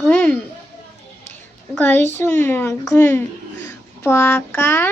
ঘুম ঘইসুম ঘুম। পকার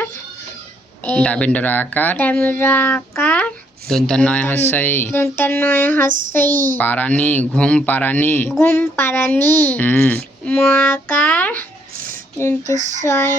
ডাবিন্ডর আকার। ডামিরা আকার। দন্ত নয় হাসাই দন্ত নয় হাসি। পারানি ঘুম পারানি। ঘুম পারানি। হুম। ম আকার দন্ত ছয়।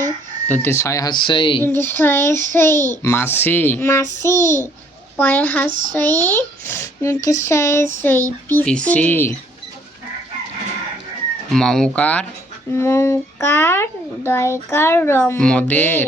দন্ত ছয় হাসাই দন্ত ছয় সই মাসি। মাসি পয় হাসই দন্ত ছয় সই পিসি। পিসি মৌকার মৌকার দয়কার রম মদের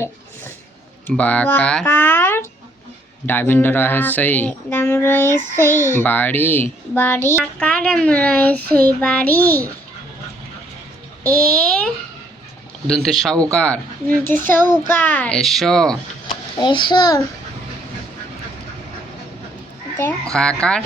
বাকার ডাবিন্ডর হাসাই দাম রয়েছে বাড়ি বাড়ি আকার রয়েছে বাড়ি এ দন্ত সৌকার নিতে চৌকার এসো এসো খাকার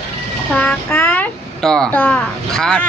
খাকার ট খাট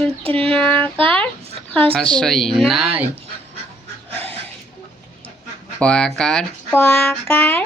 নাকার হাসাই নাই। পয়াকার পাকার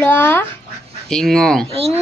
ল ইঙ। ইঙ।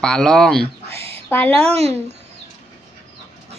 পালং। পালং।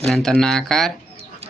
দন্ত নাকার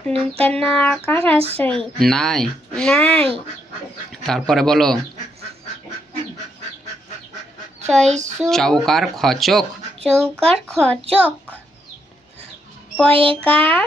নিতে নাকার হাসই নাই। নাই। তারপরে বলো। চৌকার খচক। চৌকার খচক। পয়কার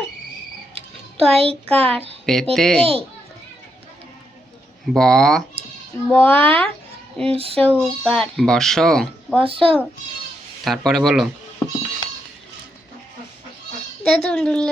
তয়কার। পেতে। ব। বয়া চৌকার বস। বস। তারপরে বলো।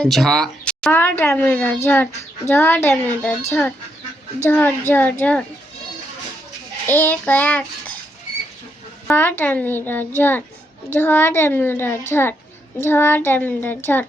ঝ। ঝড় ডামেরা ঝড়। ঝড় ডামেরা ঝড়। ঝড় ঝড় ঝড়। এক এক। ঝড় ডামেরা ঝড়। ঝড় ডামেরা ঝড়। ঝড় ঝড়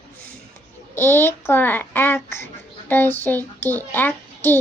এক এক দশটি একটি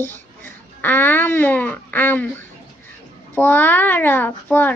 আম আম। পর পর।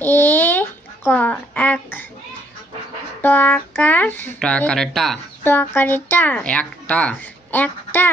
এক এক। টাকার টাকারেটা তরকারিটা একটা। একটা।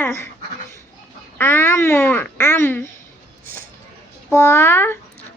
আম আম। প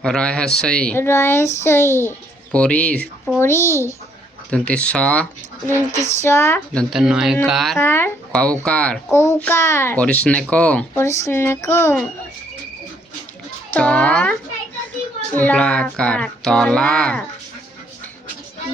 রহস্যই রয়েছে। পরি। পরি। দন্তে স। দন্তিস দন্ত নয়কার। কৌকার কৌকার পরিস্নেক প্রশ্নক ত। লাকার তলা।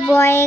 বয়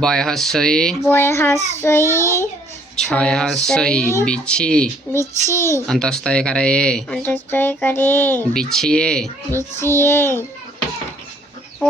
বয়হস্যই। বয় হাসই ছয় হস্যই বিছি বিছি অন্তস্তয়কারে এ অন্তস্তয় করে। বিছিয়ে বিছিয়ে প।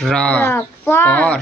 র পর।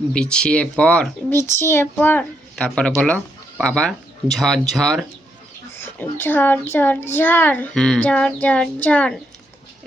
বিছিয়ে পর। বিছিয়ে পর। তারপরে বলো আবার ঝড় ঝড় ঝড় ঝড় ঝড় হুম। ঝড় ঝড় ঝড়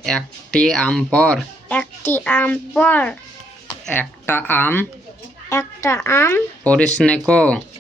একটি আম পর। একটি আম পর। একটা আম। একটা আম। পরিস্নেক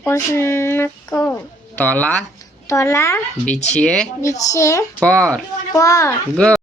প্রশ্নক তলা। তলা। বিছিয়ে। বিছিয়ে। পর। পর। গো।